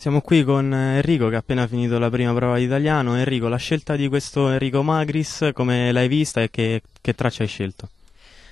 Siamo qui con Enrico che ha appena finito la prima prova di italiano. Enrico, la scelta di questo Enrico Magris, come l'hai vista e che, che traccia hai scelto?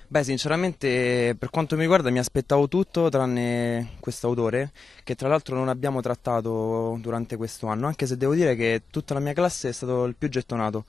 Beh, sinceramente, per quanto mi riguarda, mi aspettavo tutto tranne questo autore, che tra l'altro non abbiamo trattato durante questo anno, anche se devo dire che tutta la mia classe è stato il più gettonato,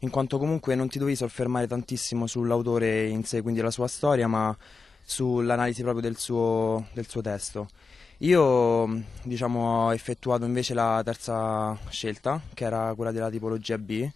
in quanto comunque non ti dovevi soffermare tantissimo sull'autore in sé, quindi la sua storia, ma sull'analisi proprio del suo, del suo testo. Io diciamo, ho effettuato invece la terza scelta, che era quella della tipologia B,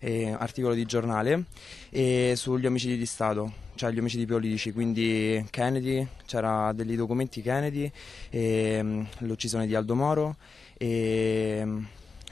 eh, articolo di giornale, e sugli omicidi di Stato, cioè gli omicidi politici, quindi Kennedy, c'era degli documenti Kennedy, e, l'uccisione di Aldo Moro e,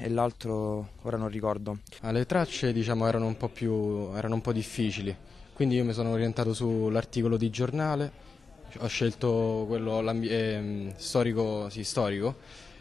e l'altro ora non ricordo. Ah, le tracce diciamo, erano, un più, erano un po' difficili, quindi io mi sono orientato sull'articolo di giornale ho scelto quello eh, storico, sì, storico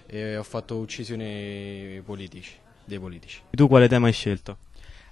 e ho fatto uccisioni politici, dei politici. Tu quale tema hai scelto?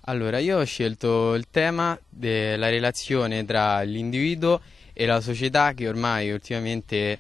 Allora, io ho scelto il tema della relazione tra l'individuo e la società che ormai ultimamente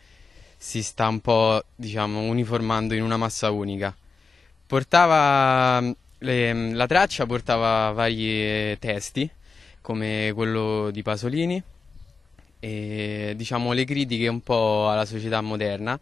si sta un po', diciamo, uniformando in una massa unica. Portava, le, la traccia portava vari testi, come quello di Pasolini, e diciamo le critiche un po' alla società moderna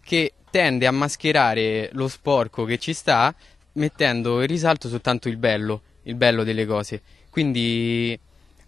che tende a mascherare lo sporco che ci sta mettendo in risalto soltanto il bello, il bello delle cose. Quindi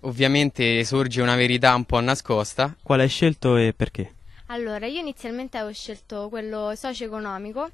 ovviamente sorge una verità un po' nascosta. Quale hai scelto e perché? Allora, io inizialmente avevo scelto quello socio-economico,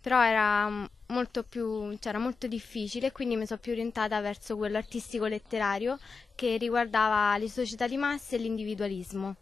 però era molto più, cioè era molto difficile, quindi mi sono più orientata verso quello artistico-letterario che riguardava le società di massa e l'individualismo.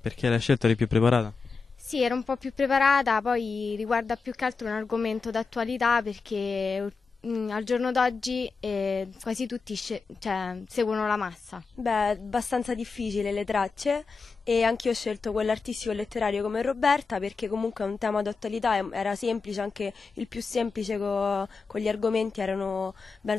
Perché l'hai scelta di più preparata? Sì, ero un po' più preparata, poi riguarda più che altro un argomento d'attualità perché Mm, al giorno d'oggi eh, quasi tutti sce- cioè, seguono la massa. Beh, abbastanza difficile le tracce e anche io ho scelto quello artistico e letterario come Roberta perché comunque è un tema d'attualità, era semplice, anche il più semplice co- con gli argomenti erano ben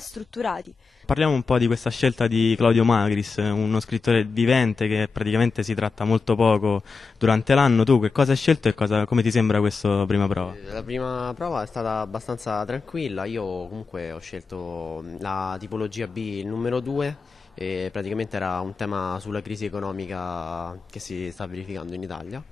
strutturati. Parliamo un po' di questa scelta di Claudio Magris, uno scrittore vivente che praticamente si tratta molto poco durante l'anno. Tu che cosa hai scelto e cosa, come ti sembra questa prima prova? La prima prova è stata abbastanza tranquilla, io comunque ho scelto la tipologia B, il numero 2, e praticamente era un tema sulla crisi economica che si sta verificando in Italia.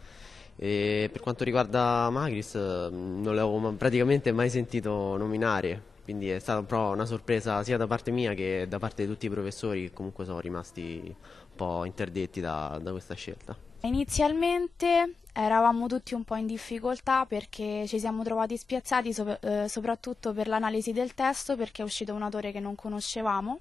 E per quanto riguarda Magris, non l'avevo praticamente mai sentito nominare, quindi è stata po' una sorpresa sia da parte mia che da parte di tutti i professori che comunque sono rimasti un po' interdetti da, da questa scelta. Inizialmente eravamo tutti un po' in difficoltà perché ci siamo trovati spiazzati sop- eh, soprattutto per l'analisi del testo perché è uscito un autore che non conoscevamo,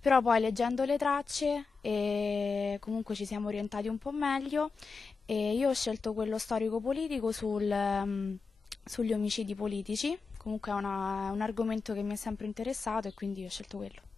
però poi leggendo le tracce e comunque ci siamo orientati un po' meglio e io ho scelto quello storico-politico sul, um, sugli omicidi politici comunque è, una, un argomento che mi è sempre interessato e quindi ho scelto quello.